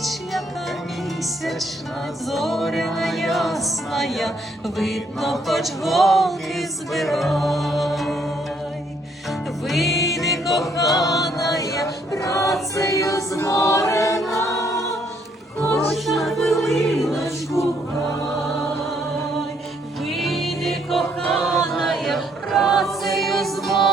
ніч, яка місячна, зоряна ясная, видно, хоч голки збирай. Вийди, коханая, працею зморена,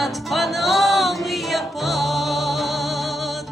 над панами я пан.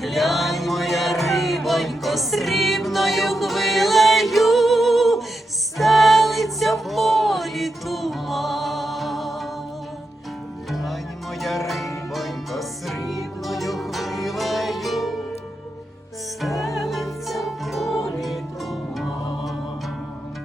Глянь, моя рибонько, срібною хвилею, стелиться в полі туман. Глянь, моя рибонько, срібною хвилею. Стелиться в полі туман.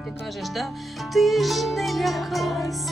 Ти кажеш, да? Ти ж не лякайся,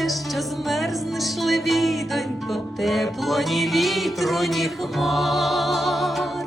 тепло ні вітру, ні хмар.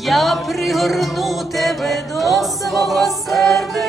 Я пригорну тебе до свого серденька,